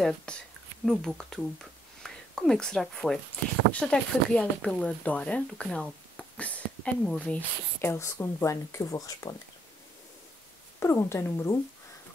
2017 no Booktube. Como é que será que foi? Esta tag foi criada pela Dora, do canal Books and Movies. É o segundo ano que eu vou responder. Pergunta número 1. Um,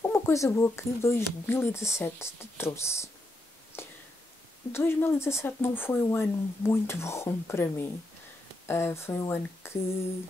uma coisa boa que 2017 te trouxe. 2017 não foi um ano muito bom para mim. Uh, foi um ano que.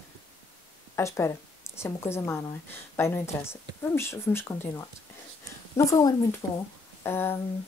Ah, espera. Isso é uma coisa má, não é? Bem, não interessa. Vamos, vamos continuar. Não foi um ano muito bom. Um,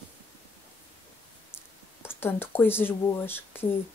portanto, coisas boas que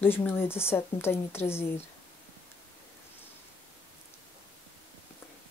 2017 me tenha trazido.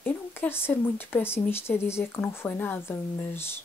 Eu não quero ser muito pessimista e dizer que não foi nada, mas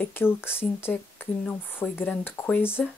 aquilo que sinto é que não foi grande coisa.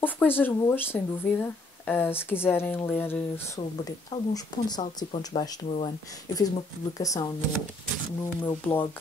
Houve coisas boas, sem dúvida. Uh, se quiserem ler sobre alguns pontos altos e pontos baixos do meu ano, eu fiz uma publicação no, no meu blog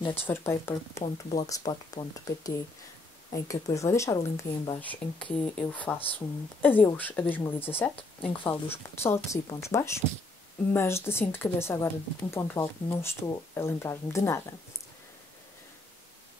netsferpaper.blogspot.pt em que eu depois vou deixar o link aí em baixo, em que eu faço um adeus a 2017, em que falo dos pontos altos e pontos baixos, mas assim de cabeça agora, um ponto alto, não estou a lembrar-me de nada.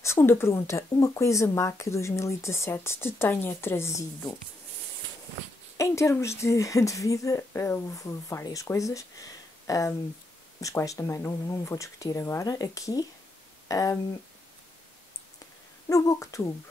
Segunda pergunta, uma coisa má que 2017 te tenha trazido? Em termos de, de vida, eh, houve várias coisas, um, as quais também não, não vou discutir agora aqui. Um, no Booktube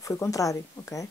foi o contrário, ok?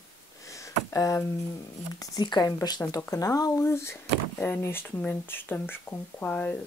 Um, Dediquei-me bastante ao canal. Uh, neste momento estamos com quase.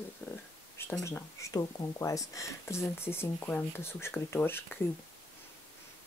Estamos não, estou com quase 350 subscritores que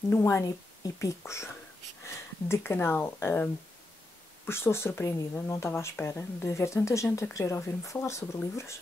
num ano e picos de canal um, estou surpreendida, não estava à espera de ver tanta gente a querer ouvir-me falar sobre livros.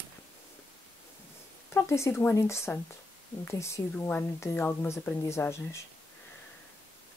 Pronto, tem sido um ano interessante. Tem sido um ano de algumas aprendizagens.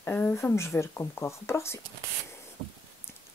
Uh, vamos ver como corre o próximo.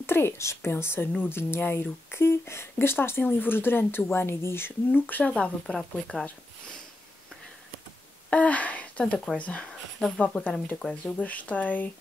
3. Pensa no dinheiro que gastaste em livros durante o ano e diz no que já dava para aplicar. Ah, tanta coisa. Dava para aplicar muita coisa. Eu gastei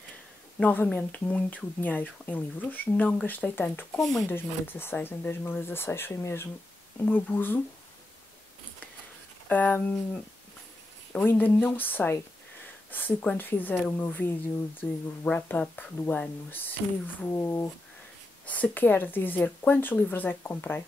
novamente muito dinheiro em livros. Não gastei tanto como em 2016. Em 2016 foi mesmo um abuso. Um, eu ainda não sei se quando fizer o meu vídeo de wrap-up do ano, se vou sequer dizer quantos livros é que comprei.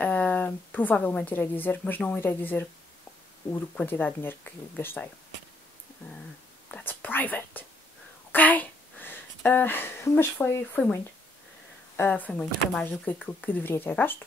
Uh, provavelmente irei dizer, mas não irei dizer a quantidade de dinheiro que gastei. Uh, that's private, ok? Uh, mas foi, foi muito. foi muito, foi mais do que aquilo que deveria ter gasto.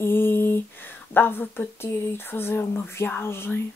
E dava para ter ido fazer uma viagem.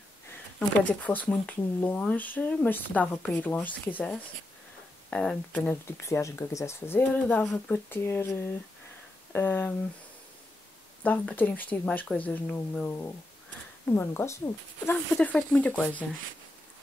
Não quer dizer que fosse muito longe, mas dava para ir longe se quisesse. Uh, dependendo do tipo de viagem que eu quisesse fazer, dava para ter. Uh, dava para ter investido mais coisas no meu, no meu negócio. Dava para ter feito muita coisa.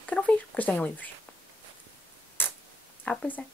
Que eu não fiz, porque em livros. Ah, pois é.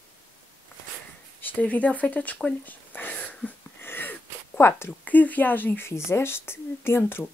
Isto a vida é feita de escolhas. 4. Que viagem fizeste dentro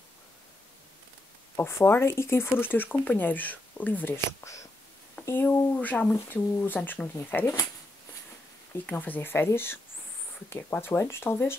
ou fora e quem foram os teus companheiros livrescos? Eu já há muitos anos que não tinha férias e que não fazia férias, foi que 4 anos talvez.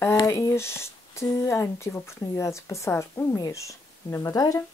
Uh, este ano tive a oportunidade de passar um mês na Madeira,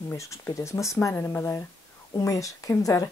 um mês que estupidez, uma semana na Madeira, um mês, quem me dera.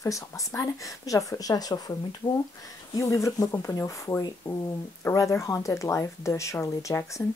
Foi só uma semana, mas já, foi, já só foi muito bom. E o livro que me acompanhou foi o Rather Haunted Life da Shirley Jackson,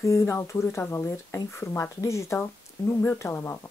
que na altura eu estava a ler em formato digital no meu telemóvel.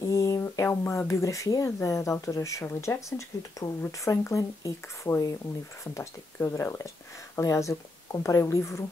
E é uma biografia da, da autora Shirley Jackson, escrito por Ruth Franklin, e que foi um livro fantástico que eu adorei ler. Aliás, eu comprei o livro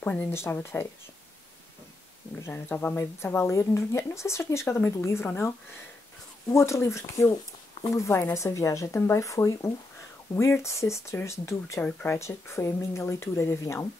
quando ainda estava de férias. Já estava a, meio, estava a ler, não sei se já tinha chegado a meio do livro ou não. O outro livro que eu levei nessa viagem também foi o Weird Sisters do Terry Pratchett, que foi a minha leitura de avião,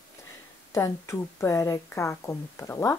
tanto para cá como para lá.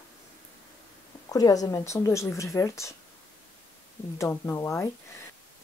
Curiosamente, são dois livros verdes, Don't Know Why,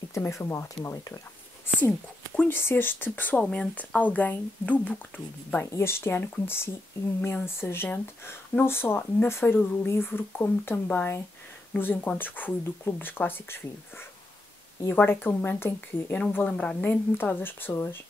e que também foi uma ótima leitura. 5. Conheceste pessoalmente alguém do Booktube? Bem, este ano conheci imensa gente, não só na Feira do Livro, como também nos encontros que fui do Clube dos Clássicos Vivos. E agora é aquele momento em que eu não vou lembrar nem de metade das pessoas,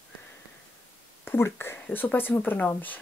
porque eu sou péssima para nomes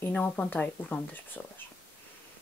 e não apontei o nome das pessoas.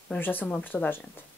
Vamos já se me lembro toda a gente.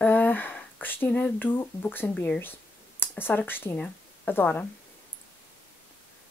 A Cristina do Books and Beers. A Sara Cristina adora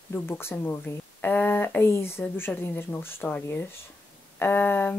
do Books and Movie. A Isa do Jardim das Mil Histórias. A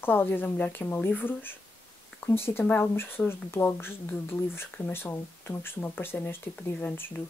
Cláudia da Mulher que Ama Livros. Conheci também algumas pessoas de blogs de, de livros que também, são, também costumam aparecer neste tipo de eventos do,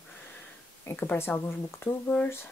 em que aparecem alguns booktubers,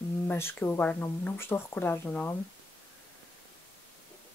mas que eu agora não, não me estou a recordar do nome.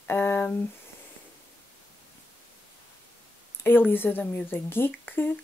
Um, a Elisa da Miúda Geek,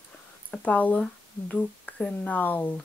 a Paula do canal.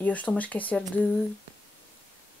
E eu estou-me a esquecer de,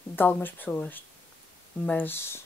de algumas pessoas, mas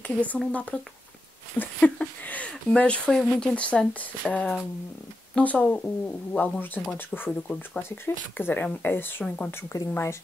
a cabeça não dá para tudo. mas foi muito interessante. Um, não só o, o, alguns dos encontros que eu fui do Clube dos Clássicos Vivos, quer dizer, é, esses são encontros um bocadinho mais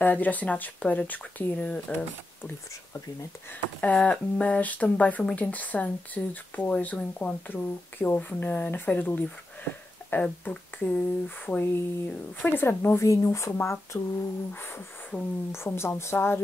uh, direcionados para discutir uh, livros, obviamente, uh, mas também foi muito interessante depois o encontro que houve na, na Feira do Livro, porque foi, foi diferente, não havia nenhum formato, fomos almoçar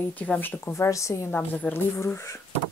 e tivemos na conversa e andámos a ver livros,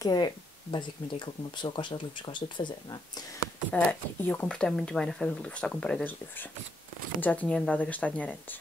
que é basicamente aquilo que uma pessoa gosta de livros gosta de fazer, não é? Uh, e eu comportei muito bem na feira de livros, só comprei dois livros. Já tinha andado a gastar dinheiro antes.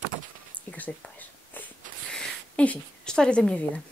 E gastei depois. Enfim, história da minha vida.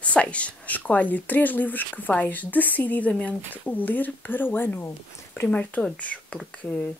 6. Escolhe três livros que vais decididamente ler para o ano. Primeiro todos, porque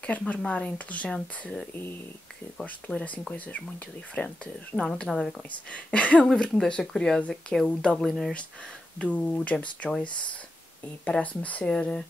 quero me armar inteligente e gosto de ler assim coisas muito diferentes. Não, não tem nada a ver com isso. É um livro que me deixa curiosa, que é o Dubliners, do James Joyce. E parece-me ser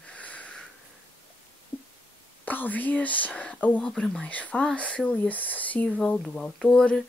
talvez a obra mais fácil e acessível do autor.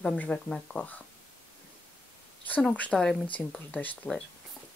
Vamos ver como é que corre. Se não gostar, é muito simples, deixe de ler.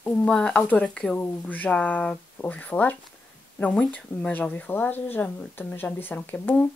Uma autora que eu já ouvi falar, não muito, mas já ouvi falar, já, também já me disseram que é bom.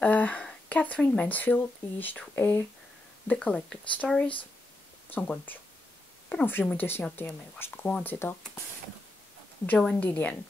Uh, Catherine Mansfield, e isto é The Collected Stories. São contos. Para não fugir muito assim ao tema, eu gosto de contos e tal. Joan Didion.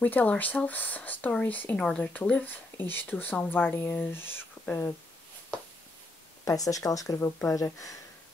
We tell ourselves stories in order to live. Isto são várias uh, peças que ela escreveu para,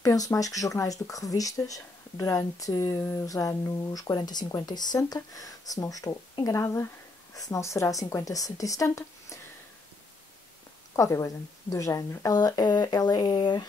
penso mais que jornais do que revistas, durante os anos 40, 50 e 60, se não estou enganada, se não será 50, 60 e 70 qualquer coisa do género. Ela é, ela é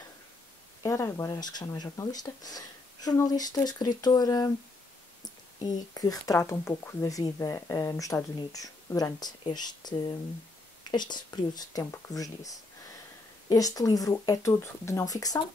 era, agora acho que já não é jornalista, jornalista, escritora e que retrata um pouco da vida uh, nos Estados Unidos durante este, este período de tempo que vos disse. Este livro é todo de não ficção,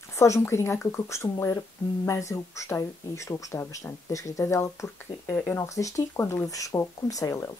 foge um bocadinho àquilo que eu costumo ler, mas eu gostei e estou a gostar bastante da escrita dela porque uh, eu não resisti. Quando o livro chegou, comecei a lê-lo.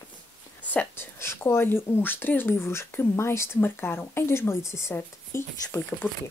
7. Escolhe os três livros que mais te marcaram em 2017 e explica porquê.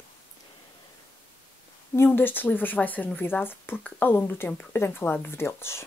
Nenhum destes livros vai ser novidade porque ao longo do tempo eu tenho falado deles.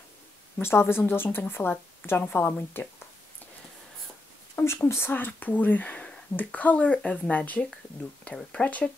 Mas talvez um deles não tenha falado, já não falo há muito tempo. Vamos começar por The Color of Magic, do Terry Pratchett,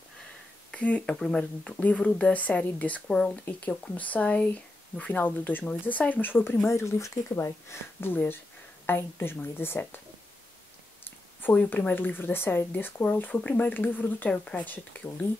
que é o primeiro livro da série Discworld e que eu comecei no final de 2016, mas foi o primeiro livro que acabei de ler em 2017. Foi o primeiro livro da série Discworld, foi o primeiro livro do Terry Pratchett que eu li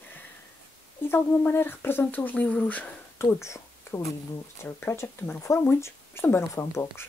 e de alguma maneira representa os livros todos que eu li do Terry Pratchett. Também não foram muitos, mas também não foram poucos.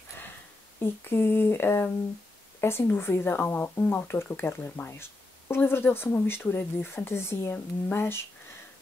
E que um, é sem dúvida um, um autor que eu quero ler mais. Os livros dele são uma mistura de fantasia, mas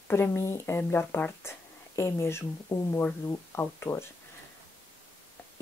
para mim a melhor parte é mesmo o humor do autor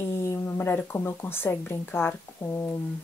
e a maneira como ele consegue brincar com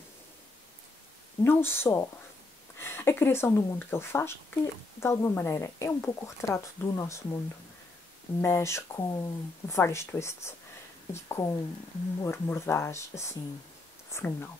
não só a criação do mundo que ele faz, que de alguma maneira é um pouco o retrato do nosso mundo, mas com vários twists e com um humor mordaz assim fenomenal.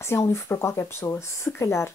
Se é um livro para qualquer pessoa, se calhar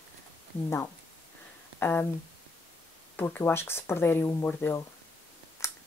não. Um, porque eu acho que se perderem o humor dele,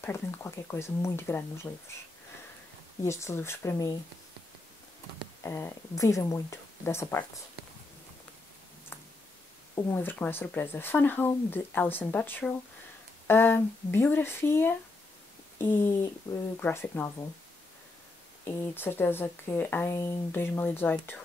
perdem qualquer coisa muito grande nos livros. E estes livros, para mim, uh, vivem muito dessa parte. Um livro que não é surpresa: Fun Home, de Alison Butchell, uh, biografia e uh, graphic novel. E de certeza que em 2018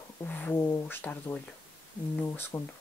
vou estar de olho no segundo.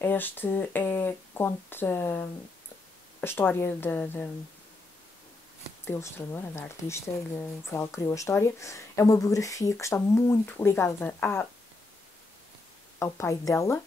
Este é, conta a história da, da, ilustradora, da artista, de, foi ela que criou a história. É uma biografia que está muito ligada à, ao pai dela,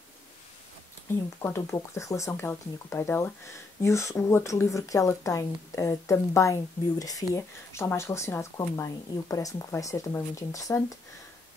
e conta um pouco da relação que ela tinha com o pai dela. E o, o outro livro que ela tem, uh, também biografia, está mais relacionado com a mãe e parece-me que vai ser também muito interessante.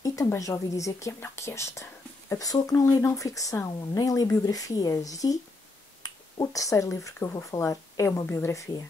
E também já ouvi dizer que é melhor que este. A pessoa que não lê não ficção, nem lê biografias e o terceiro livro que eu vou falar é uma biografia.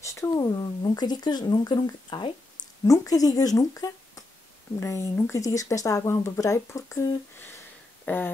Isto nunca digas, nunca, nunca, ai, nunca digas nunca, nem nunca digas que desta água não beberei porque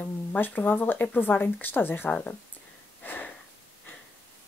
o mais provável é provarem que estás errada.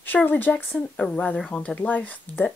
Shirley Jackson, A Rather Haunted Life, de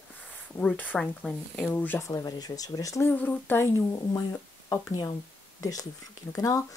Ruth Franklin. Eu já falei várias vezes sobre este livro, tenho uma opinião deste livro aqui no canal.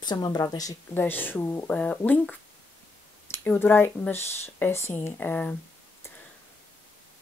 Se eu me lembrar, deixo, deixo uh, o link. Eu adorei, mas é assim. Uh,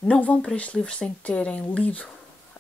não vão para este livro sem terem lido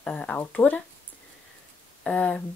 uh, a autora,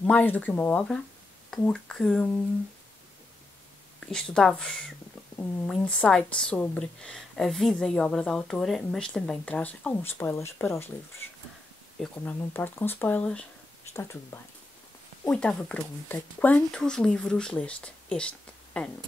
mais do que uma obra porque hum, isto dá-vos um insight sobre a vida e obra da autora, mas também traz alguns spoilers para os livros. Eu, como não me importo com spoilers, está tudo bem. Oitava pergunta: Quantos livros leste este ano?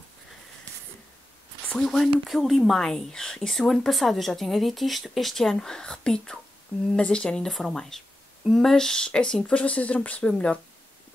Foi o ano que eu li mais. E se o ano passado eu já tinha dito isto, este ano, repito, mas este ano ainda foram mais. Mas é assim, depois vocês irão perceber melhor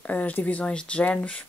as divisões de géneros,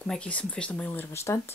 como é que isso me fez também ler bastante.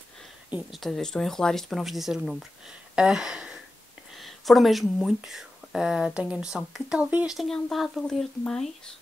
E estou a enrolar isto para não vos dizer o número. Uh, foram mesmo muitos. Uh, tenho a noção que talvez tenha andado a ler demais.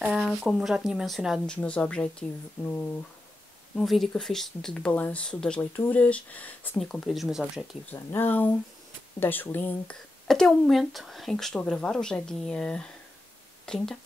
Uh, como já tinha mencionado nos meus objetivos, no, num vídeo que eu fiz de, de balanço das leituras, se tinha cumprido os meus objetivos ou não. Deixo o link. Até o momento em que estou a gravar, hoje é dia 30,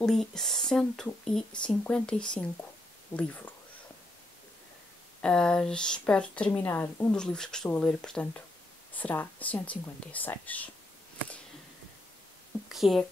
li 155 livros. Uh, espero terminar um dos livros que estou a ler, portanto, será 156. O que é.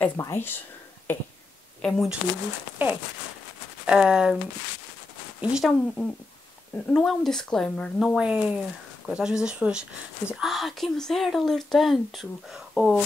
É demais? É. É muitos livros? É. Uh, isto é um, um. Não é um disclaimer, não é. Coisa. Às vezes as pessoas dizem, ah, quem me dera ler tanto, ou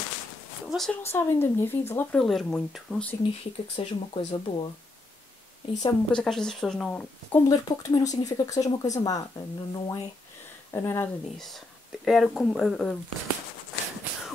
vocês não sabem da minha vida. Lá para eu ler muito não significa que seja uma coisa boa. Isso é uma coisa que às vezes as pessoas não. Como ler pouco também não significa que seja uma coisa má. Não é, não é nada disso. Era como. Uh, uh,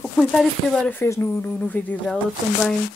o comentário que a Dora fez no, no, no, vídeo dela também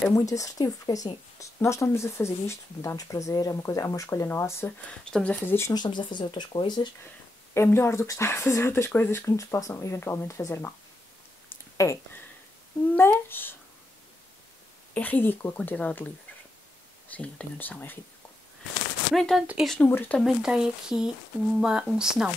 é muito assertivo, porque assim, nós estamos a fazer isto, dá-nos prazer, é uma, coisa, é uma escolha nossa, estamos a fazer isto, não estamos a fazer outras coisas. É melhor do que estar a fazer outras coisas que nos possam eventualmente fazer mal. É. Mas é ridículo a quantidade de livros. Sim, eu tenho noção, é ridículo. No entanto, este número também tem aqui uma, um senão.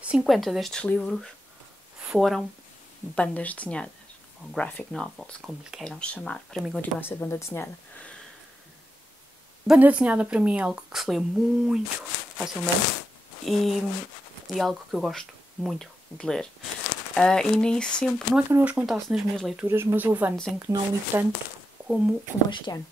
50 destes livros foram bandas desenhadas, ou graphic novels, como lhe queiram chamar. Para mim continua a ser banda desenhada. Banda desenhada para mim é algo que se lê muito facilmente e, e algo que eu gosto muito de ler. Uh, e nem sempre, não é que eu não os contasse nas minhas leituras, mas houve anos em que não li tanto como, como este ano.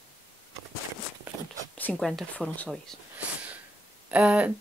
Portanto, 50 foram só isso. Uh,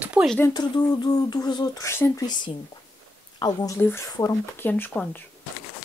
depois, dentro do, do, dos outros 105, alguns livros foram pequenos contos,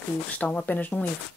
que estão apenas num livro.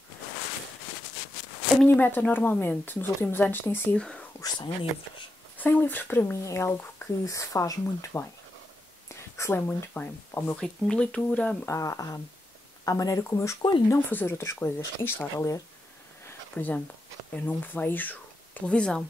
A minha meta normalmente nos últimos anos tem sido os 100 livros. 100 livros para mim é algo que se faz muito bem que se lê muito bem. Ao meu ritmo de leitura, à, à, à maneira como eu escolho não fazer outras coisas e estar a ler. Por exemplo, eu não vejo televisão,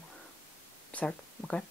certo? Ok?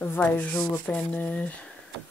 Vejo apenas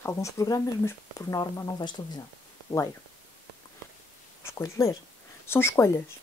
alguns programas, mas por norma não vejo televisão. Leio. Escolho ler. São escolhas.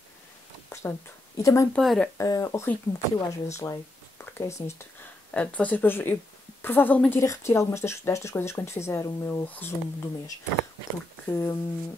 Portanto, e também para uh, o ritmo que eu às vezes leio. Porque é assim isto. Uh, vocês depois, eu Provavelmente irei repetir algumas destas coisas quando fizer o meu resumo do mês, porque hum,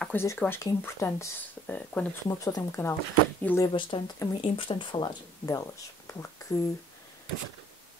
há coisas que eu acho que é importante uh, quando uma pessoa tem um canal e lê bastante, é, é importante falar delas, porque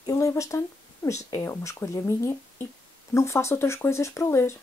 eu leio bastante, mas é uma escolha minha e não faço outras coisas para ler.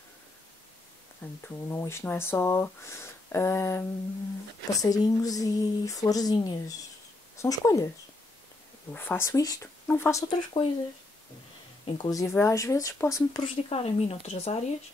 Portanto, não, isto não é só hum, passarinhos e florzinhas São escolhas. Eu faço isto, não faço outras coisas. Inclusive, às vezes, posso-me prejudicar a mim noutras áreas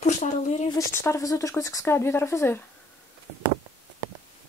por estar a ler em vez de estar a fazer outras coisas que se calhar devia estar a fazer.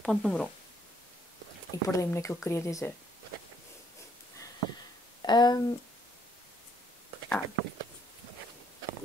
Ponto número 1. Um. E perdi-me naquilo que queria dizer. Um, ah,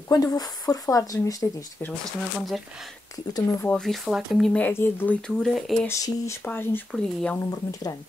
quando eu for falar das minhas estatísticas, vocês também vão dizer que eu também vou ouvir falar que a minha média de leitura é X páginas por dia. E é um número muito grande.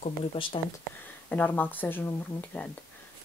Como li bastante, é normal que seja um número muito grande.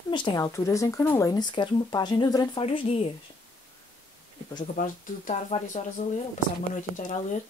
Mas tem alturas em que eu não leio nem sequer uma página durante vários dias. E depois sou capaz de estar várias horas a ler, ou passar uma noite inteira a ler,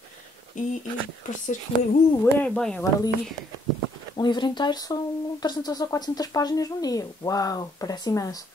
e, e parecer que leio, uh, é, bem, agora li um livro inteiro, são 300 ou 400 páginas num dia. Uau, parece imenso.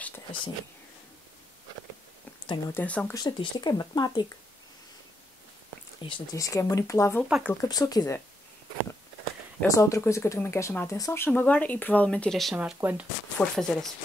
Isto é assim. Tenham atenção que a estatística é matemática. E a estatística é manipulável para aquilo que a pessoa quiser. É só outra coisa que eu também quero chamar a atenção. Chamo agora e provavelmente irei chamar quando for fazer vídeo.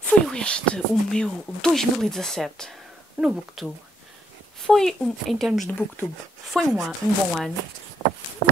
Foi este o meu 2017 no Booktube. Foi, um, em termos de Booktube, foi um, um bom ano.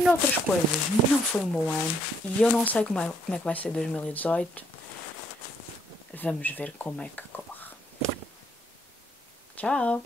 Noutras coisas, não foi um bom ano. E eu não sei como é, como é que vai ser 2018. Vamos ver como é que corre. Tchau!